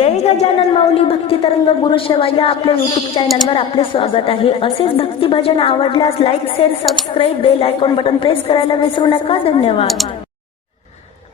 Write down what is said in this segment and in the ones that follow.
जय गजानन माऊली भक्ती तरंग गुरु शेवा या आपल्या युट्यूब चॅनलवर आपले स्वागत आहे. असेच भक्ती भजन आवडल्यास like share subscribe bell icon button press करायला विसरू नका. धन्यवाद.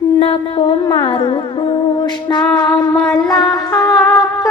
नको मारू कृष्णा मला हाक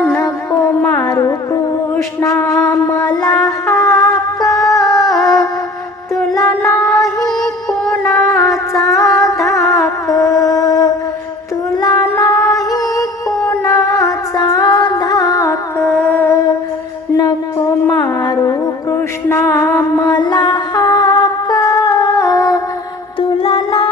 नको मारू कृष्णा मला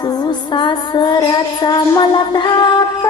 सासू सासऱ्याचा मला धाक.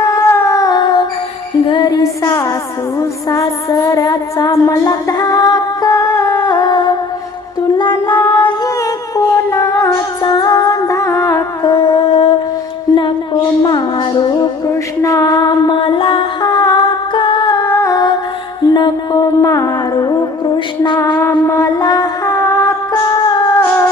घरी सासू सासऱ्याचा मला धाक. तुला नाही कोणाचा धाक. नको मारू कृष्णा मला हाक. नको मारू कृष्णा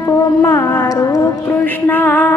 नको कृष्णा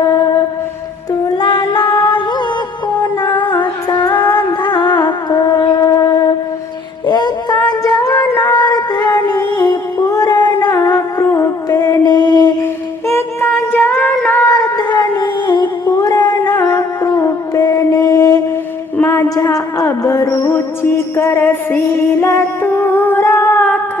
माझ्या अबरूची करशील तू राख.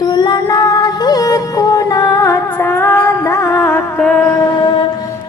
तुला नाही कोणाचा धाक.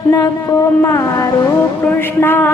नको मारू कृष्णा